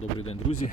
Добрий день, друзі.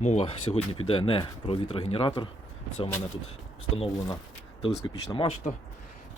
Мова сьогодні піде не про вітрогенератор. Це у мене тут встановлена телескопічна мачта.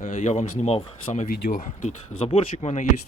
Е, Я вам знімав саме відео. Тут заборчик у мене є.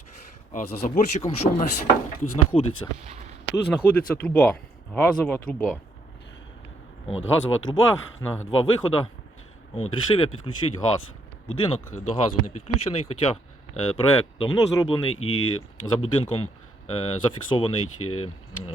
А за заборчиком що в нас тут знаходиться? Тут знаходиться труба, газова труба. От, газова труба на два виходи. От, рішив я підключити газ. Будинок до газу не підключений, хоча е, проект давно зроблений і за будинком зафіксований е, е,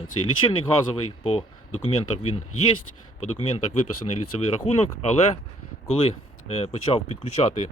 цей лічильник газовий. По документах він є, по документах виписаний ліцевий рахунок, але коли е, почав підключати,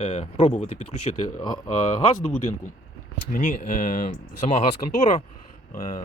е, пробувати підключити газ до будинку, мені е, сама газконтора е,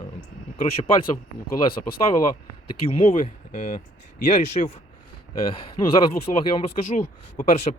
коротше, пальця в колеса поставила такі умови. Е, я вирішив, е, ну зараз в двох словах я вам розкажу. По-перше,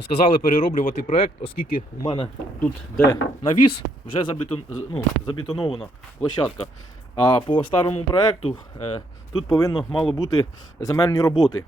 сказали перероблювати проект, оскільки у мене тут, де навіс, вже забетон, ну, забетонована площадка. А по старому проекту е, тут повинно мало бути земельні роботи.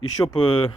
І щоб е,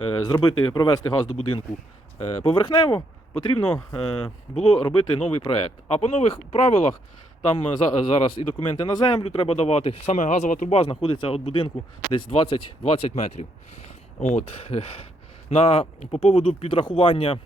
е, зробити, провести газ до будинку поверхнево, потрібно було робити новий проект. А по нових правилах там зараз і документи на землю треба давати. Саме газова труба знаходиться від будинку десь 20, 20 метрів. От. На, по поводу підрахування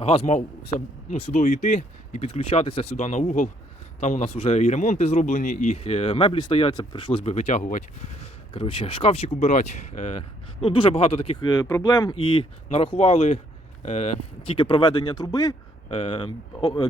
газ мав ну, сюди йти і підключатися сюди на угол. Там у нас вже і ремонти зроблені, і е, меблі стоять, це прийшлось би витягувати. Коротше, шкафчик убирати. Е, Ну, дуже багато таких е, проблем і нарахували тільки проведення труби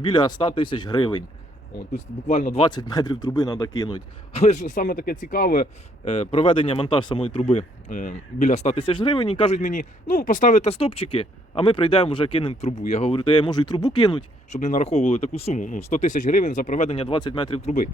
біля 100 тисяч гривень. О, тут буквально 20 метрів труби треба кинути. Але ж саме таке цікаве е, проведення монтаж самої труби е, біля 100 тисяч гривень. І кажуть мені, ну поставите стопчики, а ми прийдемо вже кинемо трубу. Я говорю, то я можу і трубу кинути, щоб не нараховували таку суму. Ну, 100 тисяч гривень за проведення 20 метрів труби.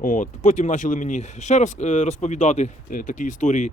От. Потім почали мені ще раз е, розповідати такі історії.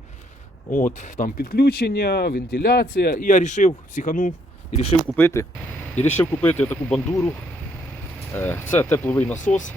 От, там підключення, вентиляція. І я вирішив, психанув і вирішив купити. І вирішив купити таку бандуру. Е, Це тепловий насос.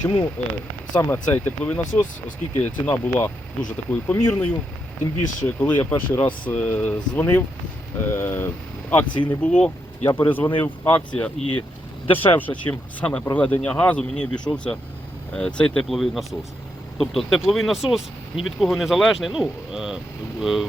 Чому е, саме цей тепловий насос? Оскільки ціна була дуже такою помірною. Тим більше, коли я перший раз е, дзвонив, акції не було. Я перезвонив акція і дешевше, ніж саме проведення газу, мені обійшовся цей тепловий насос. Тобто тепловий насос ні від кого не залежний, ну,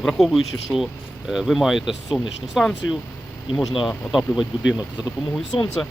враховуючи, що ви маєте сонячну станцію і можна отаплювати будинок за допомогою сонця.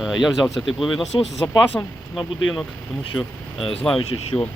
Е, Я взяв цей тепловий насос з запасом на будинок, тому що е, знаючи, що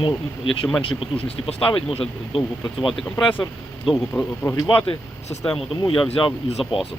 е, якщо меншої потужності поставить, може довго працювати компресор, довго прогрівати систему, тому я взяв із запасом.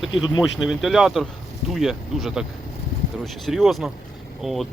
Такий тут мощний вентилятор, дує дуже так коротше, серйозно. От,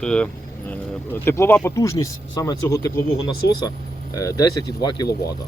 теплова потужність саме цього теплового насоса е, 10,2 кВт.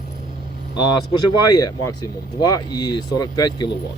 А споживає максимум 2,45 кВт.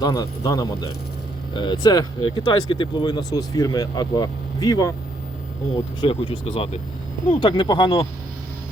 Дана, дана модель. Е, Це е, китайський тепловий насос фірми Aqua Viva. От, що я хочу сказати. Ну, так непогано,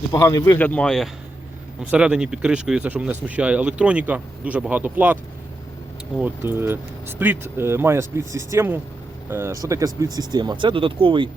непоганий вигляд має. Всередині під кришкою це, що мене смущає, електроніка, дуже багато плат. От, е, спліт має спліт-систему. Що таке спліт-система? Це додатковий,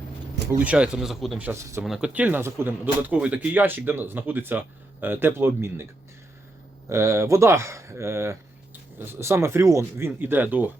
виходить, ми заходимо зараз, це в мене котельна, заходимо додатковий такий ящик, де знаходиться теплообмінник. Вода, саме фріон, він іде до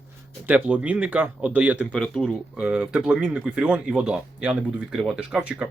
теплообмінника, віддає температуру е, в теплообміннику фріон і вода. Я не буду відкривати шкафчика.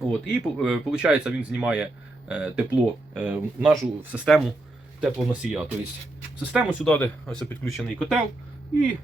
От, і виходить, він знімає е, тепло е, в нашу в систему теплоносія. Тобто систему сюди ось підключений котел. І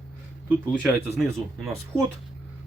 тут виходить знизу у нас вход.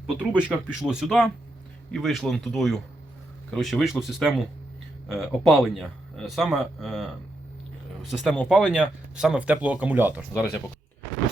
По трубочках пішло сюди і вийшло тудою. Коротше, вийшло в систему е, опалення. Е, Саме е, в систему опалення саме в теплоакумулятор. Зараз я покажу.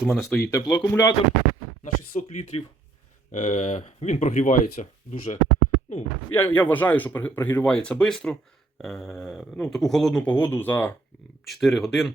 У мене стоїть теплоакумулятор на 600 літрів. Е, він прогрівається дуже. Ну, я, я вважаю, що прогрівається швидко. Е, ну, таку холодну погоду за 4 години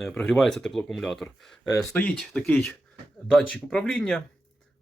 е, прогрівається теплоакумулятор. Е, стоїть такий датчик управління,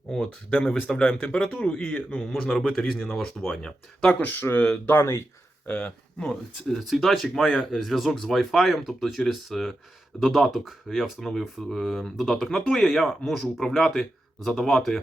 от, де ми виставляємо температуру і ну, можна робити різні налаштування. Також е, даний е, ну, цей датчик має е, зв'язок з Wi-Fi, тобто через е, додаток, я встановив е, додаток на тоє, я можу управляти, задавати,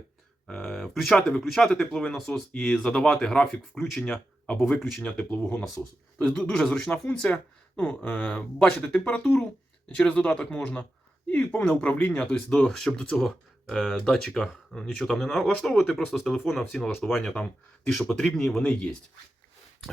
е, включати, виключати тепловий насос і задавати графік включення або виключення теплового насосу. Тобто дуже зручна функція. Ну, е, бачити температуру через додаток можна. І повне управління, тобто, щоб до цього е, датчика нічого там не налаштовувати, просто з телефона всі налаштування там, ті, що потрібні, вони є.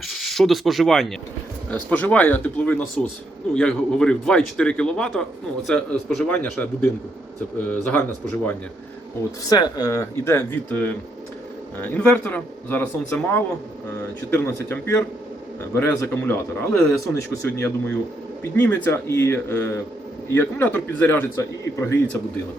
Щодо споживання. Е, Споживає тепловий насос, ну, я говорив, 2,4 кВт. Ну, це е, споживання ще будинку, це е, загальне споживання. От, все е, йде від е, інвертора. Зараз сонце мало, е, 14 ампер бере з акумулятора. Але сонечко сьогодні, я думаю, підніметься і, е, і акумулятор підзаряжиться, і прогріється будинок.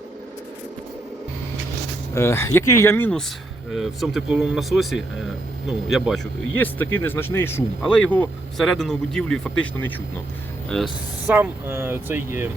Е, який є мінус в цьому тепловому насосі? Е, ну, я бачу, є такий незначний шум, але його всередину будівлі фактично не чутно. Е, сам е, цей е,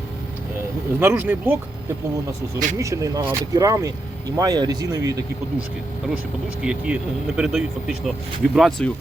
е, наружний блок теплового насосу розміщений на такій рамі і має резинові такі подушки, хороші подушки, які ну, не передають фактично вібрацію.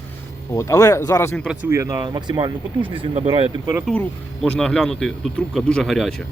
От. Але зараз він працює на максимальну потужність, він набирає температуру, можна глянути, тут трубка дуже гаряча.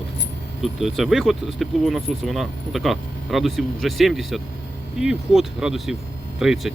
От. Тут е, це виход з теплового насосу, вона ну, така градусів вже 70 і вход градусів 30.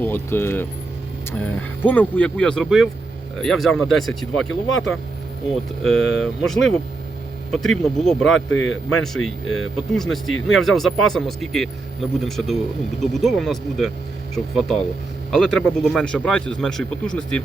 От, е, е, помилку, яку я зробив, е, я взяв на 10,2 кВт. От, е, можливо, потрібно було брати меншої е, потужності. Ну, я взяв запасом, оскільки ми будемо ще до, ну, добудова в нас буде, щоб хватало. Але треба було менше брати з меншої потужності.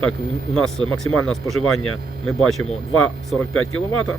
Так, у- нас максимальне споживання ми бачимо 2,45 кВт,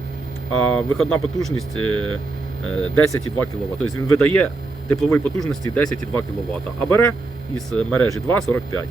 а виходна потужність е, е, 10,2 кВт. Тобто він видає теплової потужності 10,2 кВт, а бере із мережі 2,45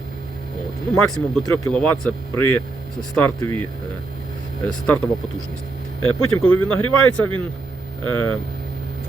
От. Ну, Максимум до 3 кВт це при стартовій, е, е, стартова потужність. Е, Потім, коли він нагрівається, він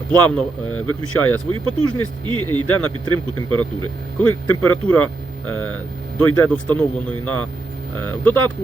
плавно виключає свою потужність і йде на підтримку температури. Коли температура дойде до встановленої на в додатку,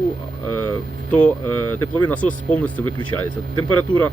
то тепловий насос повністю виключається. Температура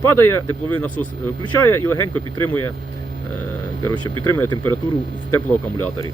падає, тепловий насос включає і легенько підтримує, коротше, підтримує температуру в теплоакумуляторі.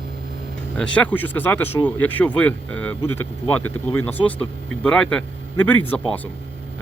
Е, Ще хочу сказати, що якщо ви е, будете купувати тепловий насос, то підбирайте, не беріть запасом,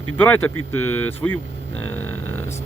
підбирайте під е, свою,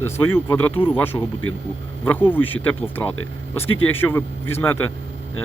свою квадратуру вашого будинку, враховуючи тепловтрати. Оскільки, якщо ви візьмете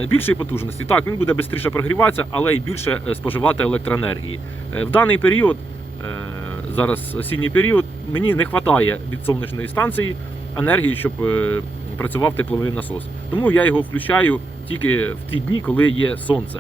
більшої потужності, так він буде швидше прогріватися, але й більше споживати електроенергії. В даний період, зараз осінній період, мені не вистачає від сонячної станції енергії, щоб працював тепловий насос. Тому я його включаю тільки в ті дні, коли є сонце.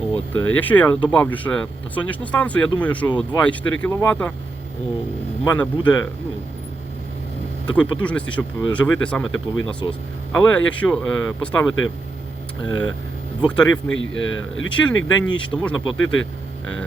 От, е, якщо я додавлю ще сонячну станцію, я думаю, що 2,4 кВт в мене буде ну, такої потужності, щоб живити саме тепловий насос. Але якщо е, поставити е, двохтарифний лічильник день-ніч, то можна платити,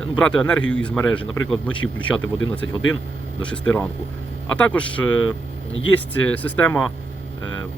ну, брати енергію із мережі, наприклад, вночі включати в 11 годин до 6 ранку. А також є система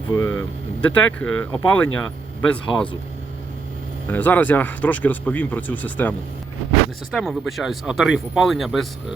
в ДТЕК е, опалення без газу. Е, Зараз я трошки розповім про цю систему. Не система, вибачаюсь, а тариф опалення без е,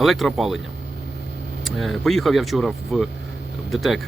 електроопалення. Е, Поїхав я вчора в, ДТЕК,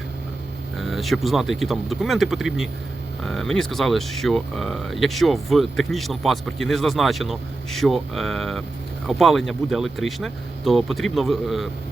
е, щоб узнати, які там документи потрібні. Е, Мені сказали, що е, якщо в технічному паспорті не зазначено, що е, опалення буде електричне, то потрібно е,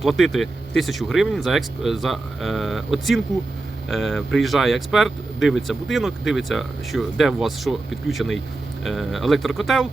платити тисячу гривень за, експ- за е, оцінку. Е, Приїжджає експерт, дивиться будинок, дивиться, що де у вас що підключений е, електрокотел.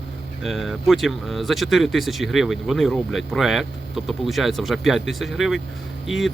Е, Потім за 4 тисячі гривень вони роблять проект, тобто виходить вже 5 тисяч гривень. І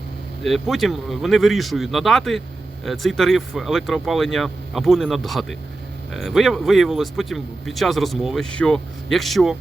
потім вони вирішують надати цей тариф електроопалення або не надати. Виявилось потім під час розмови, що якщо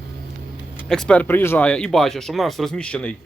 експерт приїжджає і бачить, що в нас розміщений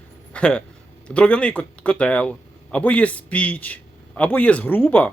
дров'яний котел, або є піч, або є груба,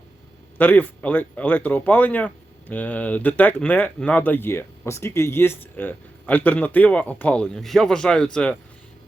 тариф електроопалення е, ДТЕК не надає, оскільки є е, альтернатива опаленню. Я вважаю це,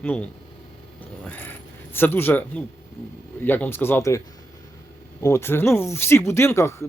ну, це дуже, ну, як вам сказати, от, ну, в всіх будинках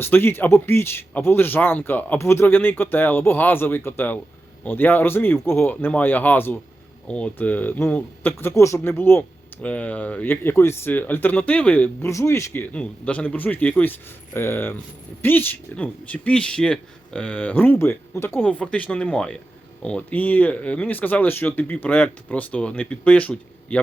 стоїть або піч, або лежанка, або дров'яний котел, або газовий котел. От, я розумію, в кого немає газу. От, е, ну, так, такого, щоб не було е, якоїсь альтернативи, буржуєчки, ну, навіть не буржуєчки, якоїсь е, піч, ну, чи чи е, груби, ну такого фактично немає. От. І е, мені сказали, що тобі проект просто не підпишуть, я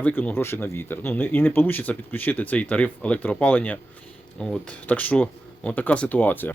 викину гроші на вітер. Ну, не, і не вийде підключити цей тариф електроопалення. От. Так що, от така ситуація.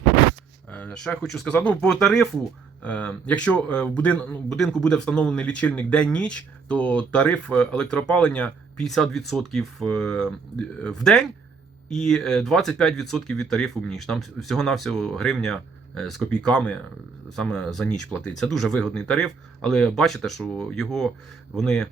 Е, Ще хочу сказати, ну по тарифу Якщо е, в будинку буде встановлений лічильник день-ніч, то тариф е, електроопалення 50% е, в день і е, 25% від тарифу в ніч. Нам всього-навсього гривня е, з копійками е, саме за ніч платить. Це дуже вигодний тариф, але бачите, що його вони е,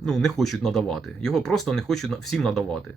ну, не хочуть надавати. Його просто не хочуть всім надавати.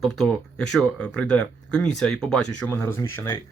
Тобто, якщо е, прийде комісія і побачить, що в мене розміщений е,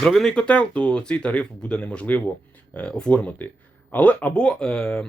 дров'яний котел, то цей тариф буде неможливо е, оформити. Але або е,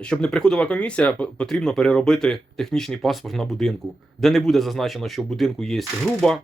щоб не приходила комісія, потрібно переробити технічний паспорт на будинку, де не буде зазначено, що в будинку є груба,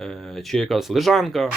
е, чи якась лежанка,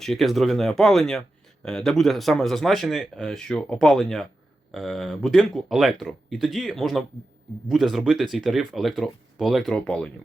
чи якесь дров'яне опалення, е, де буде саме зазначене, е, що опалення е, будинку електро. І тоді можна буде зробити цей тариф електро, по електроопаленню.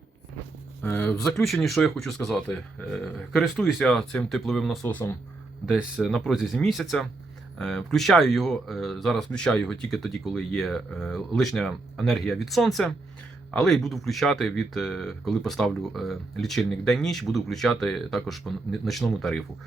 Е, В заключенні, що я хочу сказати, Е, користуюся цим тепловим насосом десь на протязі місяця. Е, Включаю його зараз. Включаю його тільки тоді, коли є лишня енергія від сонця. Але і буду включати від коли поставлю лічильник день-ніч, буду включати також по ночному тарифу.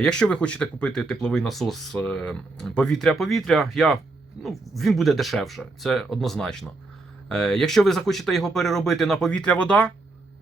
Якщо ви хочете купити тепловий насос повітря-повітря, я, ну, він буде дешевше, це однозначно. Якщо ви захочете його переробити на повітря-вода,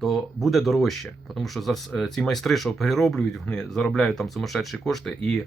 то буде дорожче. Тому що зараз е, ці майстри, що перероблюють, вони заробляють там сумасшедші кошти, і е,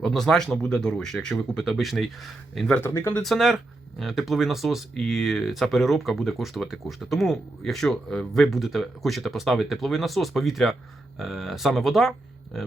однозначно буде дорожче. Якщо ви купите обичний інверторний кондиціонер, е, тепловий насос, і ця переробка буде коштувати кошти. Тому, якщо е, ви будете хочете поставити тепловий насос, повітря, е, саме вода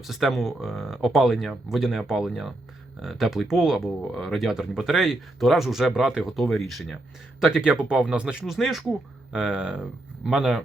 в систему опалення, водяне опалення. Е, Теплий пол або е, радіаторні батареї, то раджу вже брати готове рішення. Так як я попав на значну знижку, е, в мене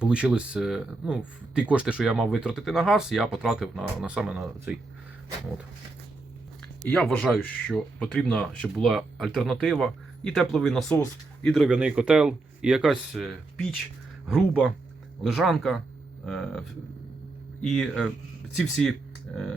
вийшло, ну, ті кошти, що я мав витратити на газ, я потратив на, на саме на цей. От. І я вважаю, що потрібна, щоб була альтернатива, і тепловий насос, і дров'яний котел, і якась піч, груба, лежанка. І ці всі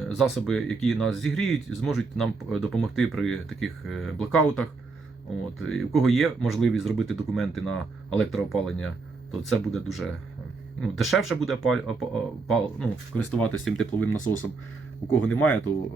засоби, які нас зігріють, зможуть нам е, допомогти при таких е, блекаутах. От, і у кого є можливість зробити документи на електроопалення, то це буде дуже е, ну, дешевше буде ну, користуватися цим тепловим насосом. У кого немає, то е,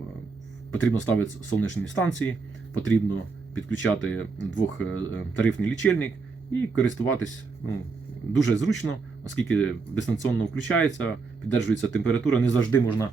потрібно ставити сонячні станції, потрібно підключати двохтарифний лічильник і користуватись ну, дуже зручно, оскільки дистанційно включається, піддержується температура. Не завжди можна е,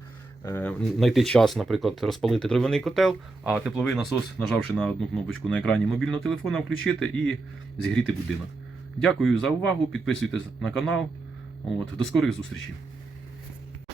знайти час, наприклад, розпалити дровяний котел, а тепловий насос, нажавши на одну кнопочку на екрані мобільного телефона, включити і зігріти будинок. Дякую за увагу. Підписуйтесь на канал. От, до скорих зустрічей.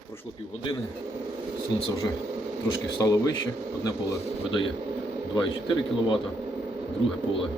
Пройшло півгодини. Сонце вже трошки стало вище. Одне поле видає 2,4 кВт, друге поле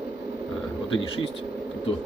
е, 1,6. Тобто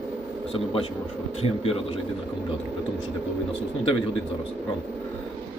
це ми бачимо, що 3 ампера навіть йде на акумулятор, при тому, що тепловий насос. Ну, 9 годин зараз ранку.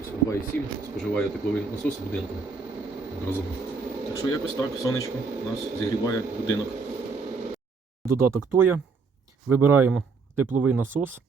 Ось 2,7 споживає тепловий насос в будинку разом. Так що якось так, сонечко нас зігріває будинок. Додаток Тоя. Вибираємо тепловий насос.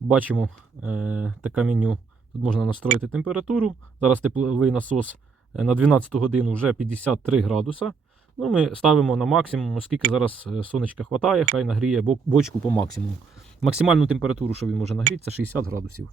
Бачимо е, таке меню. Тут можна настроїти температуру. Зараз тепловий насос е, на 12 годину вже 53 градуса. Ну, ми ставимо на максимум, оскільки зараз е, сонечка хватає, хай нагріє бочку по максимуму. Максимальну температуру, що він може нагріти, це 60 градусів.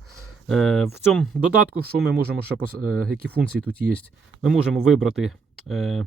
Е, в цьому додатку, що ми можемо ще е, які функції тут є, ми можемо вибрати е,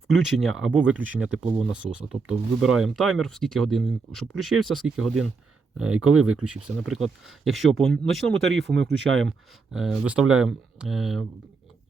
включення або виключення теплового насосу. Тобто вибираємо таймер, скільки годин він щоб включився, скільки годин е, і коли виключився. Наприклад, якщо по ночному тарифу ми включаємо, е, виставляємо е,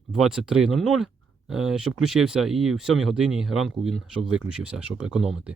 23.00, е, щоб включився, і в 7 годині ранку він щоб виключився, щоб економити.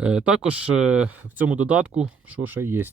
Е, Також е, в цьому додатку, що ще є,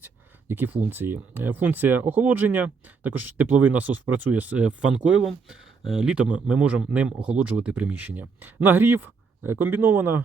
які функції? Е, Функція охолодження, також тепловий насос працює з фанкойлом. Літом ми- можемо ним охолоджувати приміщення. Нагрів, комбінована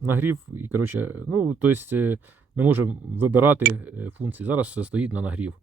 нагрів, і коротше, ну, тобто ми можемо вибирати функції. Зараз стоїть на нагрів.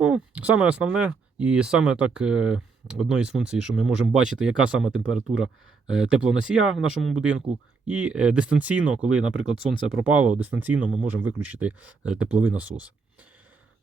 Ну, саме основне, і саме так е, одної з функцій, що ми можемо бачити, яка саме температура е, теплоносія в нашому будинку. І е, дистанційно, коли, наприклад, сонце пропало, дистанційно ми можемо виключити тепловий насос.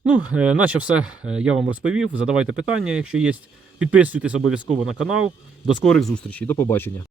Ну, наче все я вам розповів. Задавайте питання, якщо є. Підписуйтесь обов'язково на канал. До скорих зустрічей. До побачення.